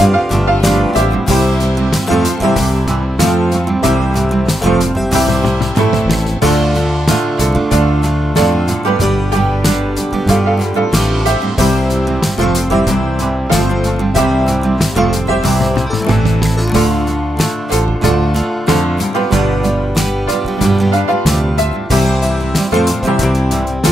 you